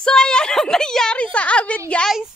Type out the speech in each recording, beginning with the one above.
So, ayan ang nangyari sa amin, guys.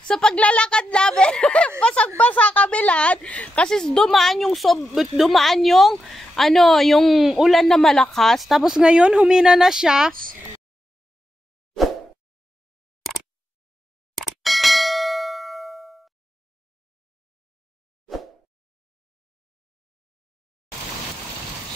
Sa paglalakad namin, basag-basa kami lahat. Kasi dumaan yung, sob, dumaan yung, ano, yung ulan na malakas. Tapos ngayon, humina na siya.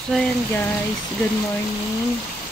So, ayan guys. Good morning.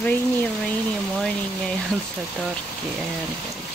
Rainy, rainy morning ngayon sa Turkey. Ayan guys.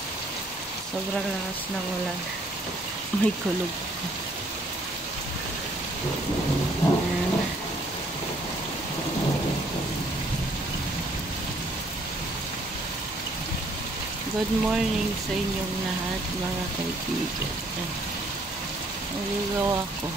Sobrang lakas ng ulan. May kulog. Ayan. Good morning sa inyong lahat mga kaibigan. Ayan. Nagagawa ko.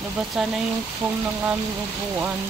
Nabasa na yung foam ng aming upuan.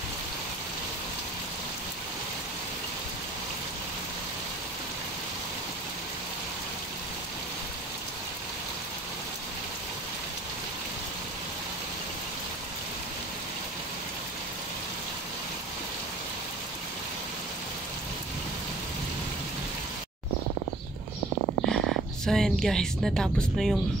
So, ayan guys, natapos na yung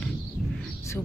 so,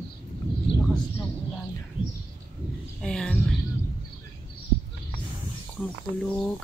lakas ng ulan. Ayan. Kumukulog.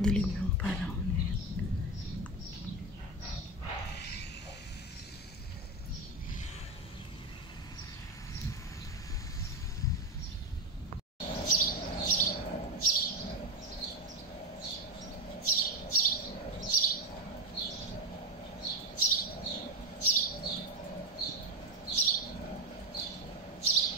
Dilim ng panahon ngayon.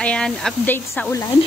Ayan, update sa ulan.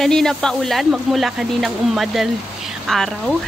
kanina pa ulan, magmula kaninang umadal araw.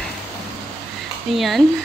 Ayan.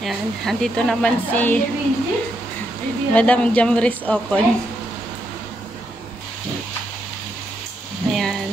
Ayan, andito naman si Madam Jamris Ocon. Ayan.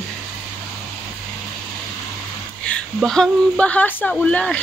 Bahang baha sa ulan.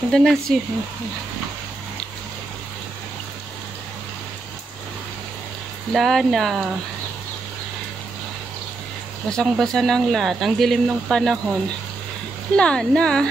Ito na si... Lana. Basang-basa ng lahat. Ang dilim ng panahon. Lana.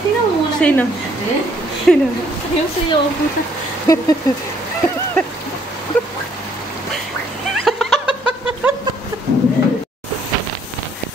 Sino? Sino? Yung sa'yo.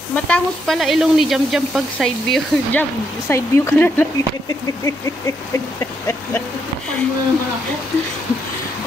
Matangos pala ilong ni Jam Jam pag side view. Jam, side view ka na lang.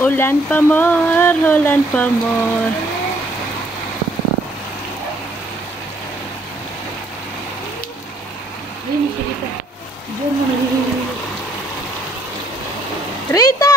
Ulan pa more, ulan pa more. Ayun, sige pa. Diyan mo na Rita!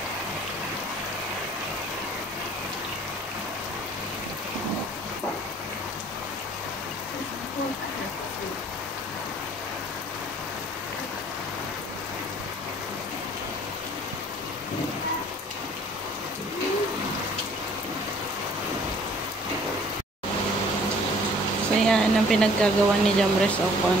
So yan ang pinaggagawa ni Jamres Ocon.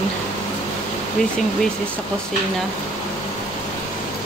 Busy busy sa kusina.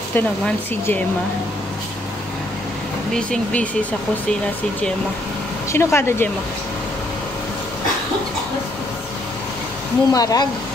Ito naman si Gemma. Busy busy sa kusina si Gemma. Sino kada Gemma? Mumarag.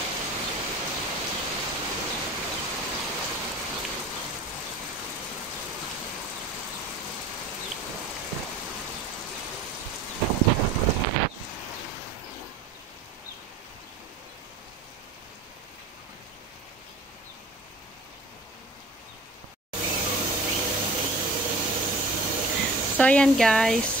So, ayan guys.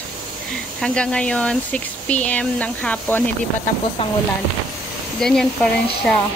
Hanggang ngayon, 6pm ng hapon, hindi pa tapos ang ulan. Ganyan pa rin siya.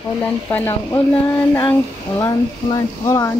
Ulan pa ng ulan, ang ulan, ulan, ulan.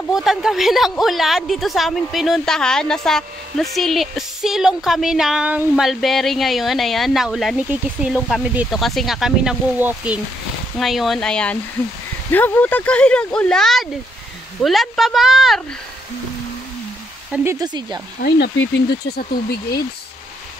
Guys, naabutan kami ng ulan dito sa aming pinuntahan. Nasa nasili, silong kami ng Mulberry ngayon. Ayan, naulan. Nikikisilong kami dito kasi nga kami nagwo-walking. Ngayon, ayan. naabutan kami ng ulan. Ulan pa, Mar! Andito si Jam. Ay, napipindot siya sa tubig AIDS.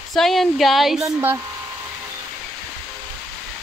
So, ayan guys. Ulan ba?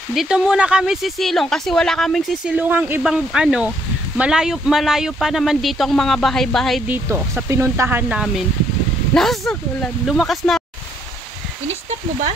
Dito muna kami sisilong kasi wala kaming sisilungang ibang ano, malayo malayo pa naman dito ang mga bahay-bahay dito sa pinuntahan namin. Nasa lumakas na. In-stop mo ba?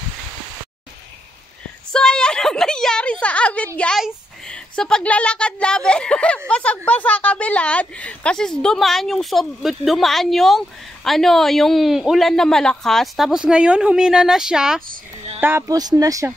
So ayan ang nangyari sa amin guys. Sa paglalakad namin, basag-basa kami lahat kasi dumaan yung sob, dumaan yung ano, yung ulan na malakas. Tapos ngayon humina na siya. Tapos na siya.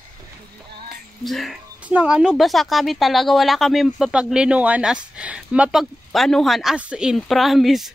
ng ano basa kami talaga wala kami mapaglinuan as mapag-anuhan as in promise.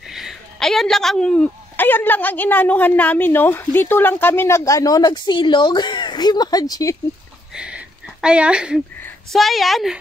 Ayan lang ang ayan lang ang inanuhan namin no? Dito lang kami nag ano nagsilog. Imagine. Ayan. So ayan.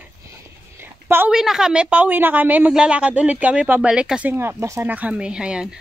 Pauwi na kami pauwi na kami. Maglalakad ulit kami pabalik kasi nga basa na kami. Ayan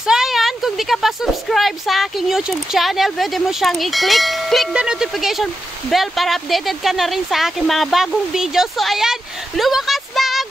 So ayan, kung di ka pa subscribe sa aking YouTube channel, pwede mo siyang i-click. Click the notification bell para updated ka na rin sa aking mga bagong video. So ayan, lumakas na ang